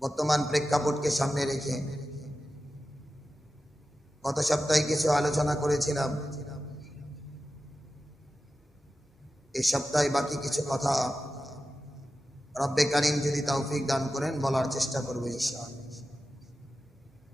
বর্তমান প্রেক্ষাপটকে সামনে রেখে গত সপ্তাহে কিছু আলোচনা করেছিলাম। এই সপ্তাহে বাকি কিছু কথা রব্বে কারিম যদি তৌফিক দান করেন বলার চেষ্টা করব ইনশাআল্লাহ।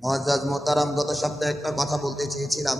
মহাজাজ মোতারাম গত সপ্তাহে একটা কথা বলতে চেয়েছিলাম।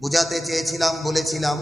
বুঝাতে চেয়েছিলাম, বলেছিলাম।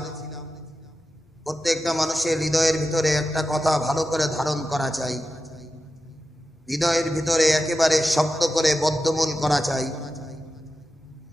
প্রত্যেকটা মানুষের হৃদয়ের ভিতরে একটা কথা ভালো করে ধারণ করা চাই। হৃদয়ের ভিতরে একেবারে শক্ত করে বদ্ধমূল করা চাই।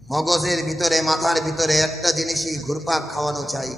মগজের ভিতরে, মাথার ভিতরে একটা জিনিসই ঘুরপাক খাওয়ানো চাই।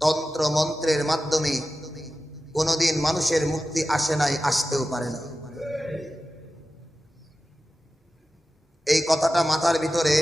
তন্ত্র মন্ত্রের মাধ্যমে কোনোদিন মানুষের মুক্তি আসে নাই, আসতেও পারে না। এই কথাটা মাথার ভিতরে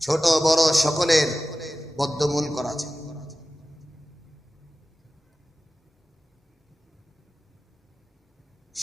ছোট বড় সকলের বদ্ধমূল করা চাই।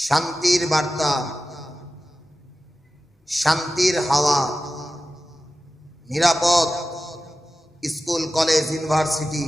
শান্তির বার্তা, শান্তির হাওয়া, নিরাপদ স্কুল, কলেজ, ইউনিভার্সিটি,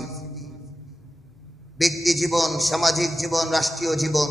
ব্যক্তি জীবন, সামাজিক জীবন, রাষ্ট্রীয় জীবন,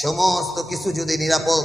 সমস্ত কিছু যদি নিরাপদ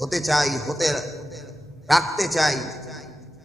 হতে চাই, হতে রাখতে চাই,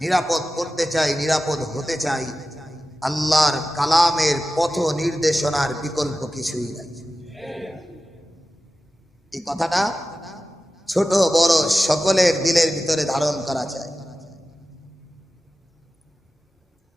নিরাপদ করতে চাই, নিরাপদ হতে চাই, আল্লাহর কালামের পথ নির্দেশনার বিকল্প কিছুই নাই। এই কথাটা ছোট, বড় সকলের দিলের ভিতরে ধারণ করা চাই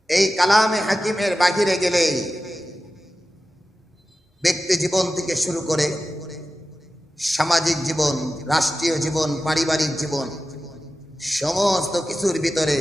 এই কালামে হাকিমের বাহিরে গেলে ব্যক্তি জীবন থেকে শুরু করে সামাজিক জীবন, রাষ্ট্রীয় জীবন, পারিবারিক জীবন, সমস্ত কিছুর ভিতরে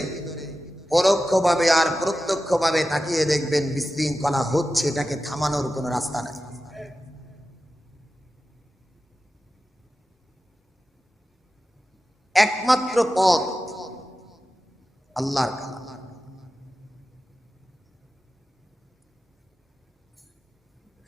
পরোক্ষভাবে আর প্রত্যক্ষভাবে তাকিয়ে দেখবেন বিশৃঙ্খলা হচ্ছে, এটাকে থামানোর কোনো রাস্তা নাই। একমাত্র পথ আল্লাহর কালাম।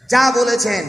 যা বলেছেন,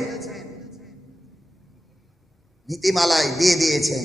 নীতিমালায় দিয়ে দিয়েছেন,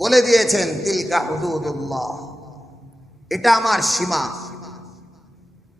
বলে দিয়েছেন, তিলকা হুদুদুল্লাহ। এটা আমার সীমা।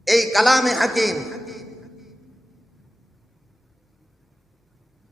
এই কালামে হাকিম,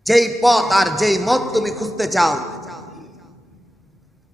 যেই পথ আর যেই মত তুমি খুঁজতে চাও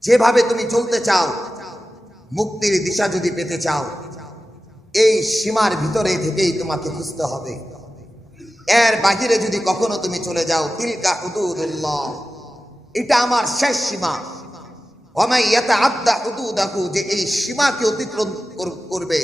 যেভাবে তুমি চলতে চাও, মুক্তির দিশা যদি পেতে চাও, এই সীমার ভিতরে থেকেই তোমাকে খুঁজতে হবে। এর বাহিরে যদি কখনো তুমি চলে যাও, তিলকা হুদুদুল্লাহ, এটা আমার শেষ সীমা। যে এই সীমাকে অতিক্রম করবে,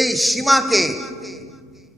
এই সীমাকে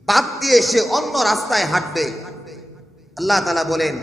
বাদ দিয়ে সে অন্য রাস্তায় হাঁটবে। আল্লাহ তাআলা বলেন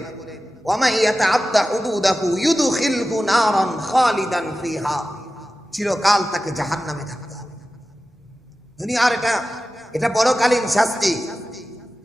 চিরকাল তাকে জাহান্নামে থাকতে হবে। দুনিয়ার এটা এটা বড়কালীন শাস্তি।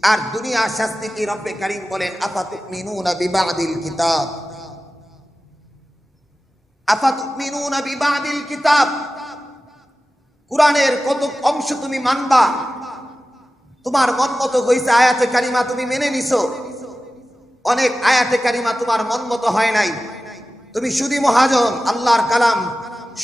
আর দুনিয়ার শাস্তি কি রব্বে কারিম বলেন? আফাতুমিনুনা বিবাদিল কিতাব। আফাতুমিনুনা বিবাদিল কিতাব। কোরআনের কত অংশ তুমি মানবা? তোমার মন মতো হইছে আয়াতে কারিমা তুমি মেনে নিছো। অনেক আয়াতে কারিমা তোমার মন মতো হয় নাই। তুমি সুদি মহাজন, আল্লাহর কালাম,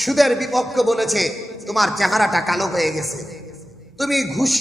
সুদের বিপক্ষ বলেছে, তোমার চেহারাটা কালো হয়ে গেছে। তুমি ঘুষ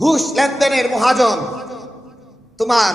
ঘুষ লেনদেনের মহাজন, তোমার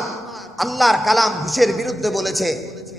আল্লাহর কালাম ঘুষের বিরুদ্ধে বলেছে,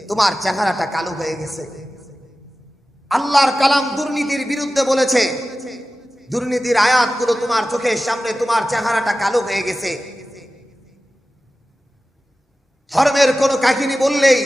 তোমার চেহারাটা কালো হয়ে গেছে। আল্লাহর কালাম দুর্নীতির বিরুদ্ধে বলেছে, দুর্নীতির আয়াতগুলো তোমার চোখের সামনে তোমার চেহারাটা কালো হয়ে গেছে। ধর্মের কোনো কাহিনী বললেই,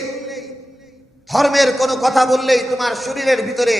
ধর্মের কোনো কথা বললেই তোমার শরীরের ভিতরে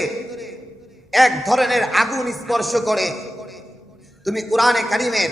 এক ধরনের আগুন স্পর্শ করে। তুমি কোরআনে কারিমের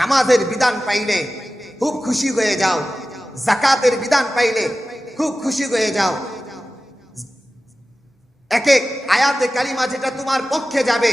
নামাজের বিধান পাইলে খুব খুশি হয়ে যাও। জাকাতের বিধান পাইলে খুব খুশি হয়ে যাও। এক এক আয়াতে কারিমা যেটা তোমার পক্ষে যাবে,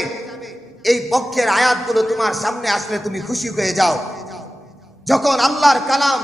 এই পক্ষের আয়াতগুলো তোমার সামনে আসলে তুমি খুশি হয়ে যাও। যখন আল্লাহর কালাম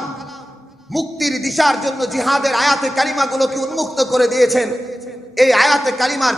মুক্তির দিশার জন্য জিহাদের আয়াতে কালিমাগুলোকে উন্মুক্ত করে দিয়েছেন। এই আয়াতে কালিমার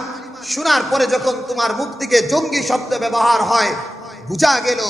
শোনার পরে যখন তোমার মুখ থেকে জঙ্গি শব্দ ব্যবহার হয়, বুঝা গেল,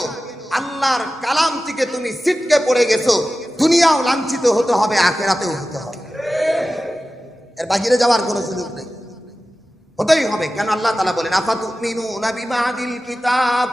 আল্লাহর কালাম থেকে তুমি সিটকে পড়ে গেছো। দুনিয়াও লাঞ্ছিত হতে হবে, আখেরাতেও হতে হবে। এর বাহিরে যাওয়ার কোনো সুযোগ নেই। হতেই হবে। কেন আল্লাহ তালা বলেন, আফাতুমিনুনা বিবাদিল কিতাব?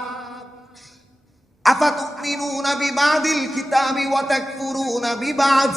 আফাতুমিনুনা বিবাদিল কিতাবি ওয়া তাকফুরুনা বিবাদ।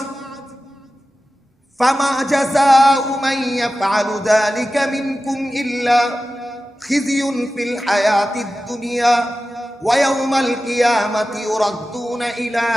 ফামা জাযাউ মান ইয়াফআলু যালিকা মিনকুম ইল্লা খিজিউন ফিল হায়াতিদ দুনিয়া ওয়া ইয়াউমাল কিয়ামাতি ইউরাদ্দুনা ইলা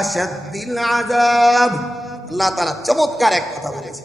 আশাদ্দিল আযাব। আল্লাহ তাআলা চমৎকার এক কথা বলেছে।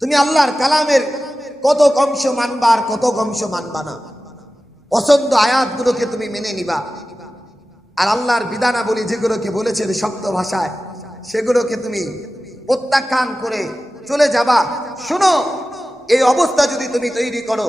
তুমি আল্লাহর কালামের কত কংস মানবা আর কত কংস মানবা না। পছন্দ আয়াতগুলোকে তুমি মেনে নিবা। আর আল্লাহর বিধানাবলী যেগুলোকে বলেছেন শক্ত ভাষায়, সেগুলোকে তুমি প্রত্যাখ্যান করে চলে যাবা। শোনো, এই অবস্থা যদি তুমি তৈরি করো,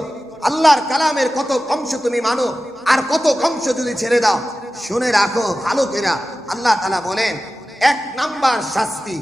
আল্লাহর কালামের কত অংশ তুমি মানো, আর কত অংশ যদি ছেড়ে দাও, শুনে রাখো ভালো কেরা আল্লাহ তালা বলেন, এক নাম্বার শাস্তি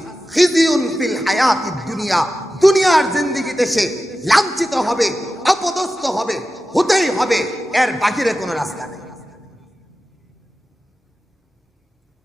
দুনিয়া। দুনিয়ার জিন্দিগিতে সে লাঞ্ছিত হবে, অপদস্থ হবে, হতেই হবে। এর বাহিরে কোনো রাস্তা নেই।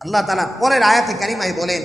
আল্লাহ তালা পরের আয়াতে কারিমায় বলেন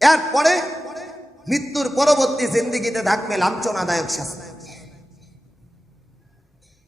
এরপরে মৃত্যুর পরবর্তী জিন্দিগিতে থাকবে লাঞ্ছনাদায়ক শাস্তি।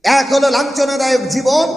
এক হলো লাঞ্ছনাদায়ক জীবন,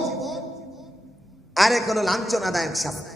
আরেক হলো লাঞ্ছনাদায়ক শাস্তি।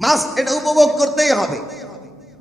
মাস এটা উপভোগ করতেই হবে।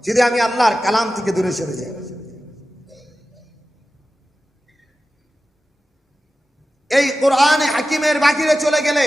যদি আমি আল্লাহর কালাম থেকে দূরে সরে যাই। এই কোরআনে হাকিমের বাকিরে চলে গেলে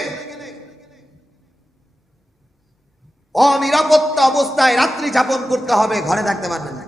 অনিরাপত্তা অবস্থায় রাত্রি যাপন করতে হবে, ঘরে থাকতে পারবেন না।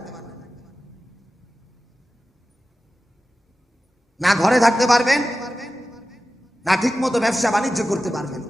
না ঘরে থাকতে পারবেন, না ঠিক মতো ব্যবসা বাণিজ্য করতে পারবেন।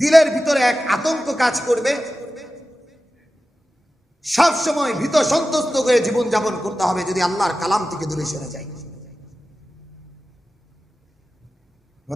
দিলের ভিতরে এক আতঙ্ক কাজ করবে। সব সময় ভীত সন্তুষ্ট হয়ে জীবন যাপন করতে হবে, যদি আল্লাহর কালাম থেকে দূরে সরে যায়।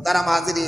তারা মাহাজির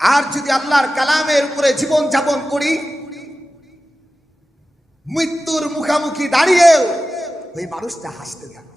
আর যদি আল্লাহর কালামের উপরে জীবন যাপন করি, মৃত্যুর মুখামুখি দাঁড়িয়েও ওই মানুষটা হাসতে থাকে।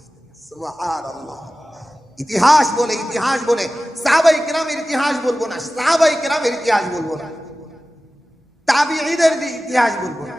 ইতিহাস বলে ইতিহাস বলে। সাহাবাই কেরামের ইতিহাস বলব না, সাহাবাই কেরামের ইতিহাস বলব না। তাবিঈদের ইতিহাস বলব না।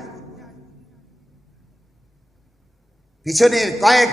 পিছনের কয়েক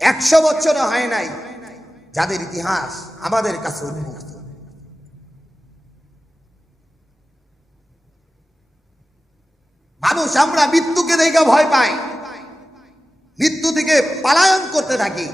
একশো বছর হয় নাই যাদের ইতিহাস আমাদের কাছে উন্মুক্ত। মানুষ আমরা মৃত্যুকে দেখে ভয় পাই মৃত্যু থেকে পালায়ন করতে থাকি।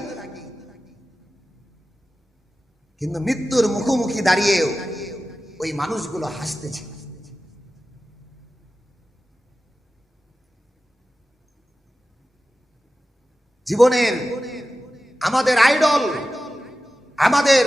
কিন্তু মৃত্যুর মুখোমুখি দাঁড়িয়েও ওই মানুষগুলো হাসতেছে। জীবনের আমাদের আইডল, আমাদের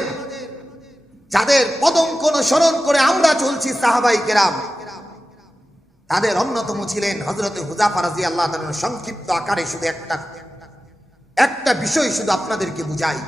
যাদের পদঙ্কন স্মরণ করে আমরা চলছি সাহাবাই কেরাম, তাদের অন্যতম ছিলেন হজরতে হুজাফা রাজি আল্লাহ সংক্ষিপ্ত আকারে শুধু একটা একটা বিষয় শুধু আপনাদেরকে বুঝাই।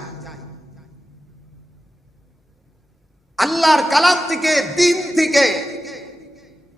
আল্লাহর কালাম থেকে, দিন থেকে,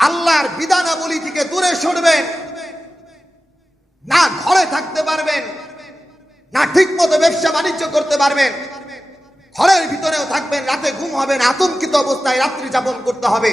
আল্লাহর বিধানাবলী থেকে দূরে সরবেন। না ঘরে থাকতে পারবেন, না ঠিক মতো ব্যবসা বাণিজ্য করতে পারবেন। ঘরের ভিতরেও থাকবেন, রাতে ঘুম হবে না, আতঙ্কিত অবস্থায় রাত্রি যাপন করতে হবে।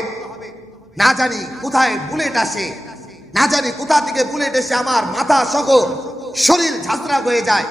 না জানি কোথায় বুলেট আসে, না জানি কোথা থেকে বুলেট এসে আমার মাথা সহ শরীর ঝাঁঝরা হয়ে যায়।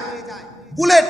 বুলেট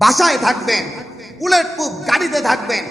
বাসায় থাকবেন বুলেট প্রুফ গাড়িতে থাকবেন।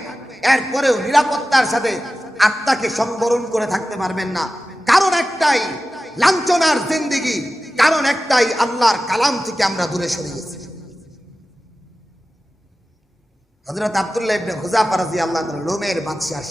এরপরেও নিরাপত্তার সাথে আত্মাকে সংবরণ করে থাকতে পারবেন না। কারণ একটাই, লাঞ্ছনার জিন্দিগি। কারণ একটাই, আল্লাহর কালাম থেকে আমরা দূরে সরে গেছি। হজরত আব্দুল্লাহ আল্লাহ রোমের বাদশাহ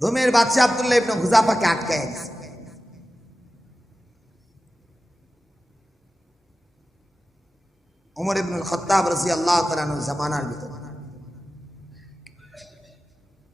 রোমের বাদশাহ আব্দুল্লাহ ইবনে হুজাফাকে আটকায় গেছে ওমর ইবনুল খত্তাব আল্লাহ তাআলা জামানার ভিতরে।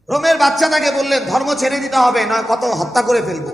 রোমের বাচ্চা তাকে বললেন ধর্ম ছেড়ে দিতে হবে, নয় কত হত্যা করে ফেলব।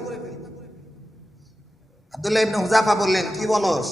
আব্দুল্লাহ ইবনে হুজাফা বললেন, কি বলস?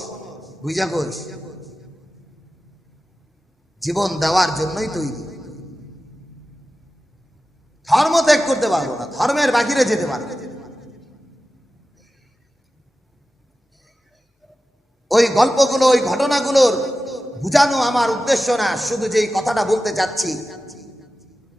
বুঝা জীবন দেওয়ার জন্যই তৈরি। ধর্ম ত্যাগ করতে পারব না, ধর্মের বাকিরে যেতে পারব ওই গল্পগুলো, ওই ঘটনাগুলোর বুঝানো আমার উদ্দেশ্য না, শুধু যেই কথাটা বলতে চাচ্ছি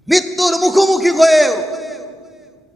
মৃত্যুর মুখোমুখি হয়েও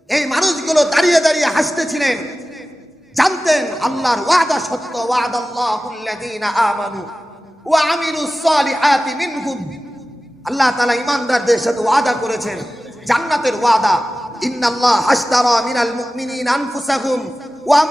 এই মানুষগুলো দাঁড়িয়ে দাঁড়িয়ে হাসতেছিলেন। জানতেন আল্লাহর ওয়াদা সত্য ওয়াদাল্লাহুল্লাযীনা আমানু, ওয়া আমিলুস সালিহাতি মিনহুম। আল্লাহ তাআলা ঈমানদারদের সাথে ওয়াদা করেছেন, জান্নাতের ওয়াদা। ইন্নাল্লাহ হাশতারা ওয়া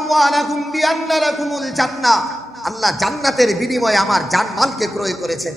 আল্লাহ জান্নাতের বিনিময়ে আমার জানমালকে ক্রয় করেছেন।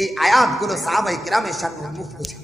এই আয়াতগুলো সাহাবাই কিরামের সামনে মুক্ত ছিল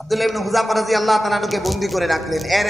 আব্দুল্লাহ ইবনে হুজাফা রাদিয়াল্লাহু তাআলাকে বন্দী করে রাখলেন। এর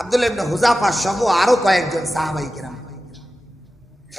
আব্দুল্লাহ ইবনে হুজাফা সহ আরও কয়েকজন সাহাবাই কিরাম।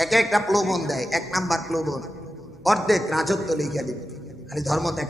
একে একটা প্লোবন দেয়, এক নাম্বার প্লোবন। অর্ধেক রাজত্ব লিখে দিবে, খালি ধর্ম ত্যাগ।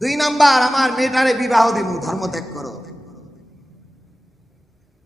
দুই নাম্বার, আমার মেয়েটারে বিবাহ দিব ধর্ম ত্যাগ করো।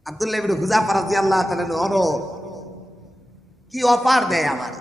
তাআলা অর, কি অফার দেয় আমার?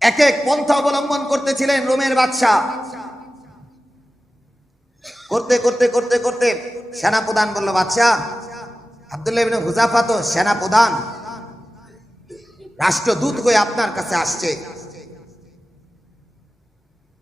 এক এক পন্থা অবলম্বন করতেছিলেন রোমের বাদশাহ। করতে করতে করতে করতে সেনা প্রধান বলল, বাদশাহ, আব্দুল্লাহ হুজাফা তো সেনা প্রধান রাষ্ট্রদূত হয়ে আপনার কাছে আসছে।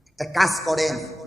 একটা কাজ করেন।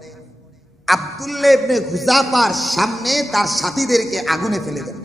আব্দুল্লাহ ইবনে হুজাফার সামনে তার সাথীদেরকে আগুনে ফেলে দেন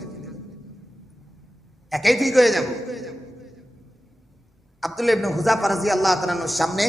একাই ঠিক হয়ে যাব। ইবনে হুজাফা রাদিয়াল্লাহু তাআলার সামনে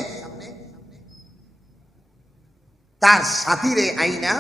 তার সাথীরে আইনা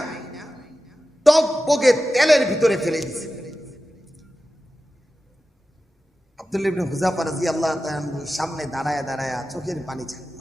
তেলের ভিতরে ফেলে দিছে। ইবনে হুজাফা রাদিয়াল্লাহু তাআলার সামনে দাঁড়ায় দাঁড়ায় চোখের পানি ছাড়তেছে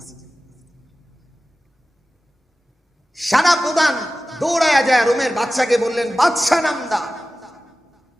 সারা প্রধান দৌড়ায় যায় রোমের বাদশাকে বললেন, বাদশা নামদা।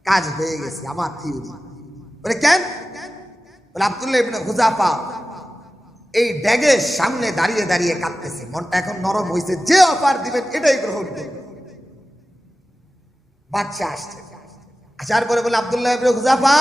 কাজ হয়ে গেছে, আমার থিওরি বলে, কেন? বলে, আব্দুল্লাহ ইবনে হুজাফা এই ড্যাগের সামনে দাঁড়িয়ে দাঁড়িয়ে কাঁদতেছে। মনটা এখন নরম হয়েছে যে অফার দিবেন এটাই গ্রহণ করবে বাচ্চা আসছে। আসার পরে বলে, আব্দুল্লাহ ইবনে হুজাফা,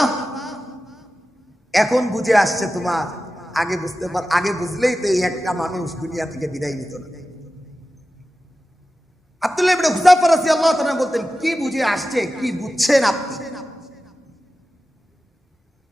এখন বুঝে আসছে তোমার। আগে বুঝতে পার, আগে বুঝলেই তো এই একটা মানুষ দুনিয়া থেকে বিদায় নিত না। আব্দুল্লাহ ইবনে হুজাফা রাদিয়াল্লাহু তাআলা বলতেন, কি বুঝে আসছে, কি বুঝছেন আপনি?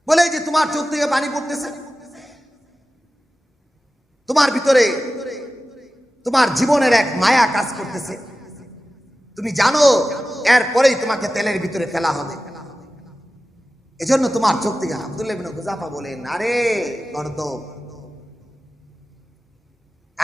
বলে যে তোমার চোখ থেকে পানি পড়তেছে। তোমার ভিতরে, তোমার জীবনের এক মায়া কাজ করতেছে। তুমি জানো, এরপরেই তোমাকে তেলের ভিতরে ফেলা হবে। এজন্য তোমার চোখ থেকে আব্দুল্লাহ ইবনে হুজাফা বলেন, আরে গর্দ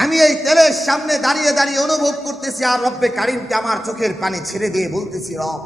আমি এই তেলের সামনে দাঁড়িয়ে দাঁড়িয়ে অনুভব করতেছি, আর রব্বে কারিমকে আমার চোখের পানি ছেড়ে দিয়ে বলতেছি, রব,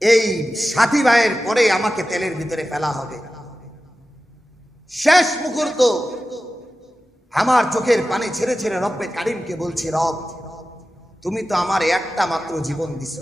এই সাথী ভাইয়ের পরে আমাকে তেলের ভিতরে ফেলা হবে। শেষ মুহূর্ত আমার চোখের পানি ছেড়ে ছেড়ে রব্বে কারিমকে বলছি, রব, তুমি তো আমার একটা মাত্র জীবন দিছ।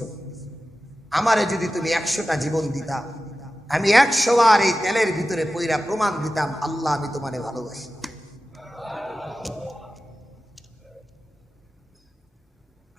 আমারে যদি তুমি একশোটা জীবন দিতা, আমি একশো বার এই তেলের ভিতরে পইরা প্রমাণ দিতাম, আল্লাহ আমি তোমারে ভালোবাসি।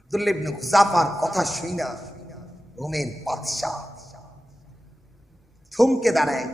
আব্দুল্লাহ ইবনে খুজাফার কথা শুই না। রোমের বাদশাহ। থমকে দাঁড়ায়।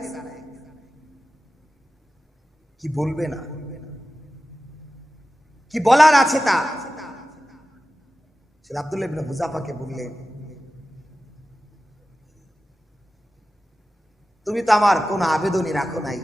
কি বলবে না? কি বলার আছে তা? আব্দুল্লাহ হুজাফাকে বললেন তুমি তো আমার কোন আবেদনই রাখো নাই।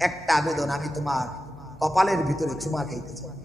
একটা আবেদন আমি তোমার কপালের ভিতরে চুমা খাইতে চাই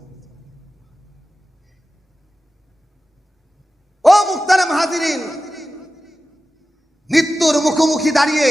ও মুক্তারাম হাজিরিন মৃত্যুর মুখোমুখি দাঁড়িয়ে।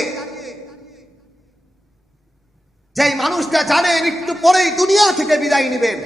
যেই মানুষটা জানে একটু পরেই দুনিয়া থেকে বিদায় নেবেন,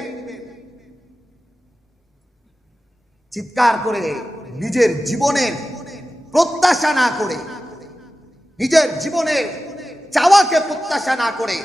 চিৎকার করে নিজের জীবনের প্রত্যাশা না করে, নিজের জীবনের চাওয়াকে প্রত্যাশা না করে,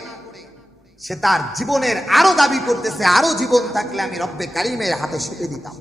সে তার জীবনের আরও দাবি করতেছে, আরও জীবন থাকলে আমি রব্বে কারিমের হাতে শুতে দিতাম।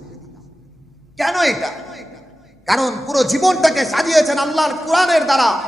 কেন এটা? কারণ পুরো জীবনটাকে সাজিয়েছেন আল্লাহর কোরআনের দ্বারা।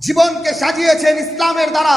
জীবনকে সাজিয়েছেন ইসলামের দ্বারা।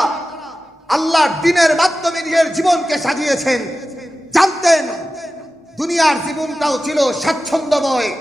আল্লাহর দিনের মাধ্যমে নিজের জীবনকে সাজিয়েছেন। জানতেন, দুনিয়ার জীবনটাও ছিল স্বাচ্ছন্দ্যময়।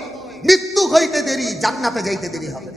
মৃত্যু হইতে দেরি, জান্নাতে যাইতে দেরি হবে।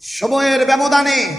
সময়ের ব্যবধানে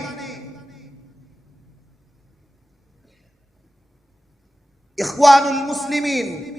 ইখওয়ানুল মুসলিমিন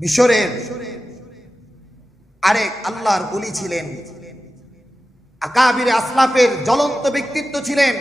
মিশরের আরেক আল্লাহর বলি ছিলেন। আকাবির আসলাফের জ্বলন্ত ব্যক্তিত্ব ছিলেন।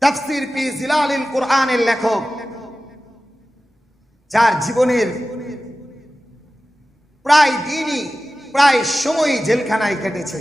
তাফসির পি জিলালিল কোরআনের লেখক। যার জীবনের প্রায় দিনই, প্রায় সময় জেলখানায় কেটেছে।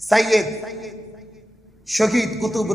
সাইয়েদ শহীদ কুতুব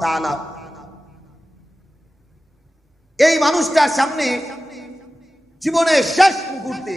তাআলা। এই মানুষটার সামনে জীবনের শেষ মুহূর্তে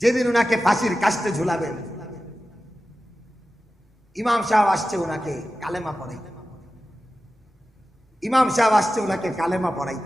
যেদিন ওনাকে ফাঁসির কাস্তে ঝুলাবেন, ইমাম সাহেব আসছে ওনাকে কালেমা পড়াই। ইমাম সাহেব আসছে ওনাকে কালেমা পড়াই।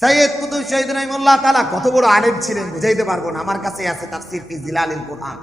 সৈয়দ কুতুব শহীদ রহিমুল্লাহ তালা কত বড় আলেম ছিলেন বুঝাইতে পারব না, আমার কাছে আছে তার জিলালিল কোরআন।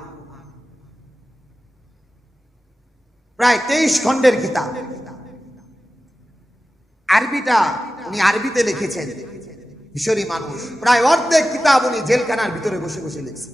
প্রায় তেইশ খণ্ডের কিতাব। আরবিটা উনি আরবিতে লিখেছেন। মিশরি মানুষ। প্রায় অর্ধেক কিতাব উনি জেলখানার ভিতরে বসে বসে লিখছেন।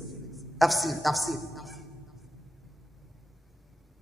তাফসির তাফসির।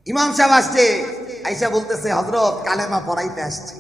ইমাম সাহেব আসছে, আইসা বলতেছে হজরত কালেমা পড়াইতে আসছে।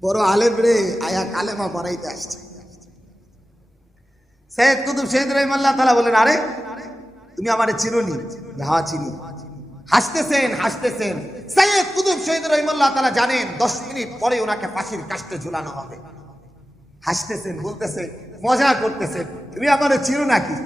বড় আলেম রে, আয়া কালেমা পড়াইতে আসছে। সৈয়দ কুতুব শহীদ রহিমাল্লাহ তালা বলেন, আরে, তুমি আমারে চিরনি হা চিনি। হাসতেছেন হাসতেছেন। সৈয়দ কুতুব শহীদ রহিমাল্লাহ তালা জানেন দশ মিনিট পরে ওনাকে ফাঁসির কাস্টে ঝুলানো হবে। হাসতেছেন মজা করতেছেন। তুমি চিনো নাকি?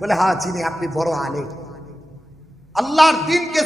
বলে হ্যাঁ চিনি, আপনি বড় আলেম। আল্লাহর দিনকে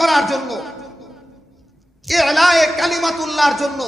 করার জন্য জন্য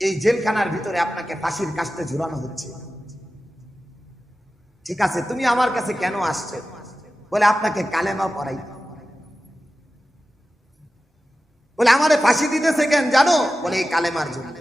এই জেলখানার ভিতরে আপনাকে ফাঁসির কাস্তে ঝুলানো হচ্ছে। ঠিক আছে, তুমি আমার কাছে কেন আসছে? বলে, আপনাকে কালেমা পড়াই। বলে, আমারে ফাঁসি দিতেছে কেন জানো? বলে, এই কালেমার জন্য।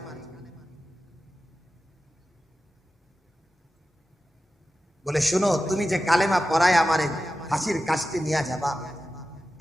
বলে, শোনো, তুমি যে কালেমা পড়ায় আমারে ফাঁসির কাজটি নিয়ে যাবা,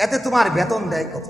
এতে তোমার বেতন দেয় কত?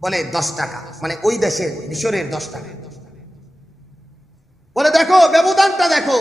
বলে, দশ টাকা। মানে ওই দেশের মিশরের দশ টাকা। বলে, দেখো, ব্যবধানটা দেখো।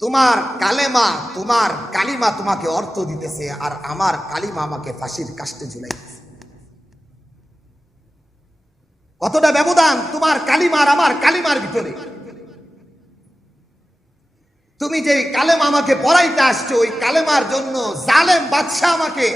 তোমার কালেমা, তোমার কালিমা তোমাকে অর্থ দিতেছে, আর আমার কালিমা আমাকে ফাঁসির কাস্টে ঝুলাইতেছে। কতটা ব্যবধান তোমার কালিমার আমার কালিমার ভিতরে? তুমি যে কালেমা আমাকে পড়াইতে আসছো, ওই কালেমার জন্য জালেম বাদশাহ আমাকে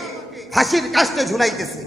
হাসির কাস্টে ঝুলাইতেছে।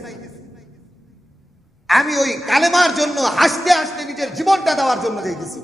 আমি ওই কালেমার জন্য হাসতে হাসতে নিজের জীবনটা দেওয়ার জন্য যাইতেছি।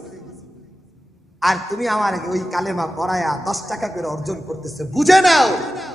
আর তুমি আমার ওই কালেমা পড়ায়া দশ টাকা করে অর্জন করতেছে। বুঝে নাও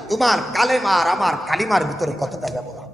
তোমার কালেমার আমার কালিমার ভিতরে কতটা ব্যবহার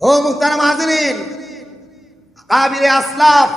ও মুক্তারা মাহাজিন কাবিরে আসলাফ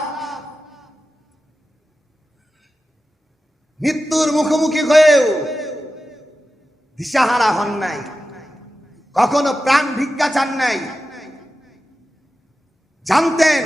মৃত্যুর মুখোমুখি হয়েও দিশাহারা হন নাই, কখনো প্রাণ ভিক্ষা চান নাই। জানতেন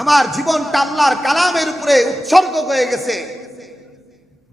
আমার জীবনটা আল্লাহর কালামের উপরে উৎসর্গ হয়ে গেছে।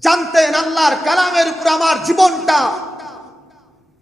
জানতেন আল্লাহর কালামের উপরে আমার জীবনটা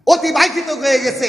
অতিবাহিত হয়ে গেছে।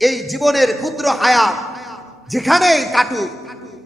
এই জীবনের ক্ষুদ্র হায়াত যেখানেই কাটুক,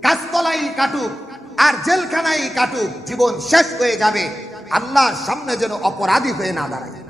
গাছতলাই কাটুক আর জেলখানাই কাটুক, জীবন শেষ হয়ে যাবে। আল্লাহর সামনে যেন অপরাধী হয়ে না দাঁড়ায়।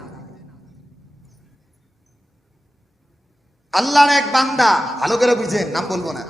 আল্লাহর এক বান্দা, ভালো করে বুঝেন, নাম বলব না।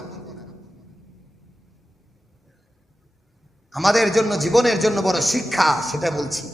আমাদের জন্য, জীবনের জন্য বড় শিক্ষা, সেটা বলছি।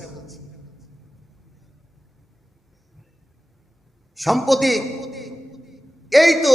সম্পত্তি এই তো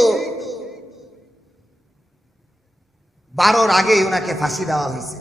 বারোর আগেই ওনাকে ফাঁসি দেওয়া হয়েছে।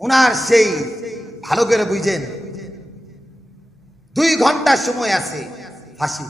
ওনার সেই ভালো করে বুঝেন, দুই ঘণ্টার সময় আছে ফাঁসি।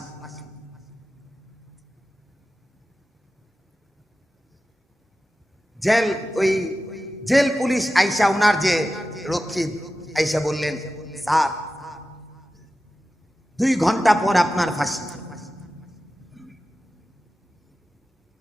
জেল, ওই জেল পুলিশ আইসা ওনার যে রক্ষী আইসা বললেন, স্যার দুই ঘণ্টা পর আপনার ফাঁসি।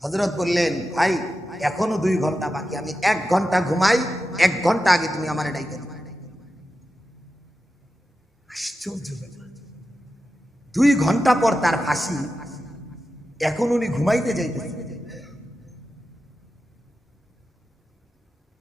হজরত বললেন, ভাই, এখনও দুই ঘণ্টা বাকি, আমি এক ঘণ্টা ঘুমাই, এক ঘণ্টা আগে তুমি আমার ডাইকে দেবে আশ্চর্য দুই ঘণ্টা পর তার ফাঁসি, এখন উনি ঘুমাইতে যাইতেছে।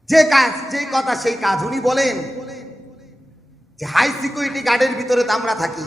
যে কাজ, যে কথা, সেই কাজ উনি বলেন যে, হাই সিকিউরিটি গার্ডের ভিতরে তো আমরা থাকি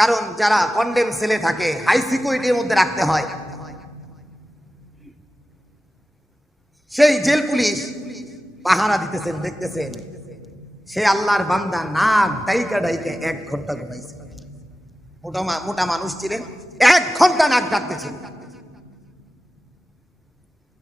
কারণ যারা কন্ডেম সেলে থাকে হাই সিকিউরিটির মধ্যে রাখতে হয়। সেই জেল পুলিশ পাহারা দিতেছেন, দেখতেছেন, সে আল্লাহর বান্দা নাক ডাইকা ডাইকা এক ঘণ্টা ঘুমাইছে। মোটা মানুষ ছিলেন, এক ঘণ্টা নাক ডাকতেছেন।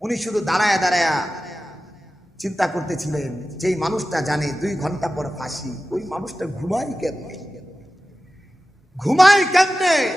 উনি শুধু দাঁড়ায়া দাঁড়ায়া চিন্তা করতেছিলেন, যেই মানুষটা জানে দুই ঘণ্টা পর ফাঁসি, ওই মানুষটা ঘুমাই কেমনে ঘুমাই কেমনে?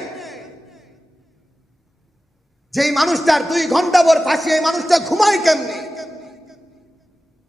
যেই মানুষটার দুই ঘণ্টা পর ফাঁসি, এই মানুষটা ঘুমাই কেমনে?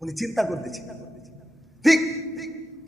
উনি চিন্তা করতেছিলেন ঠিক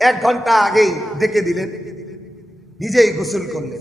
এক ঘণ্টা আগেই ডেকে দিলেন। নিজেই গোসল করলেন।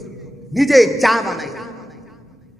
নিজেই চা বানাইলেন।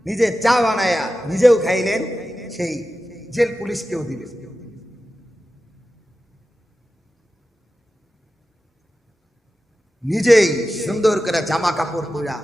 নিজে চা বানায়া নিজেও খাইলেন। সেই জেল পুলিশকেও দিলেন। নিজেই সুন্দর করে জামা কাপড় পরা।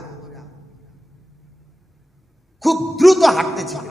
খুব দ্রুত হাঁটতেছিল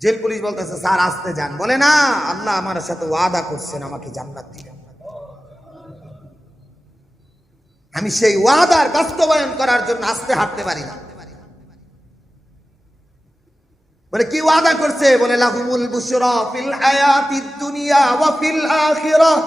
জেল পুলিশ বলতেছে, স্যার, আসতে যান। বলে, না, আল্লাহ আমার সাথে ওয়াদা করছেন, আমাকে জান্নাত দিবেন। আমি সেই ওয়াদার বাস্তবায়ন করার জন্য আসতে হাঁটতে পারি না। বলে, কি ওয়াদা করছে? বলে, লাহুমুল বুশরা ফিল হায়াতিদ দুনিয়া ওয়া ফিল আখিরাহ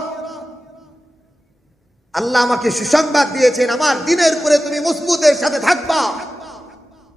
আল্লাহ আমাকে সুসংবাদ দিয়েছেন, আমার দিনের উপরে তুমি মজবুতের সাথে থাকবা।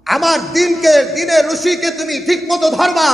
আমার দিনকে, দিনের রশিকে তুমি ঠিক মতো ধরবা।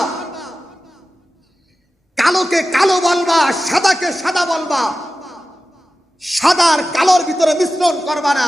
কালোকে কালো বলবা, সাদাকে সাদা বলবা। সাদার কালোর ভিতরে মিশ্রণ করবা না।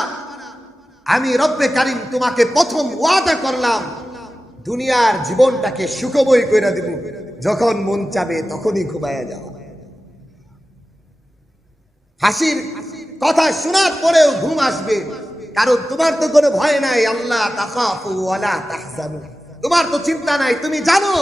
আমি রব্বে কারিম তোমাকে প্রথম ওয়াদা করলাম। দুনিয়ার জীবনটাকে সুখময় করে দিব। যখন মন চাবে তখনই ঘুমায়া যাও। হাসির কথা শোনার পরেও ঘুম আসবে। কারণ তোমার তো কোনো ভয় নাই, আল্লাহ তোমার তো চিন্তা নাই, তুমি জানো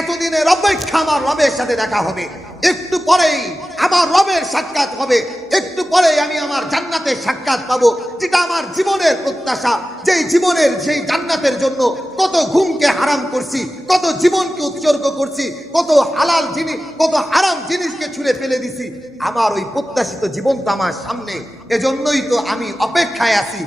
এতদিনের অপেক্ষা আমার রবের সাথে দেখা হবে। একটু পরেই আমার রবের সাক্ষাৎ হবে। একটু পরেই আমি আমার জান্নাতের সাক্ষাৎ পাবো। যেটা আমার জীবনের প্রত্যাশা। যেই জীবনের, সেই জান্নাতের জন্য কত ঘুমকে হারাম করছি, কত জীবনকে উৎসর্গ করছি, কত হালাল জিনিস কত হারাম জিনিসকে ছুঁড়ে ফেলে দিছি। আমার ওই প্রত্যাশিত জীবন তো আমার সামনে। এজন্যই তো আমি অপেক্ষায় আছি।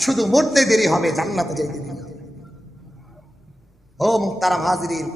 শুধু মরতে দেরি হবে, জান্নাতে যাইতে দেরি ও মুক্তারাম হাজরিন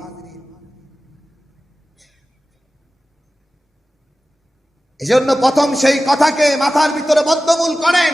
এজন্য প্রথম সেই কথাকে মাথার ভিতরে বদ্ধমূল করেন।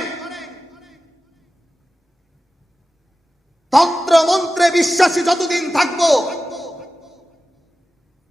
তন্ত্র মন্ত্রে বিশ্বাসী যতদিন থাকব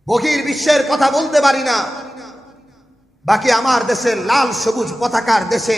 বহির বিশ্বের কথা বলতে পারি না। বাকি আমার দেশের লাল সবুজ পতাকার দেশে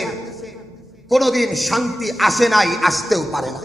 কোনোদিন শান্তি আসে নাই, আসতেও পারে না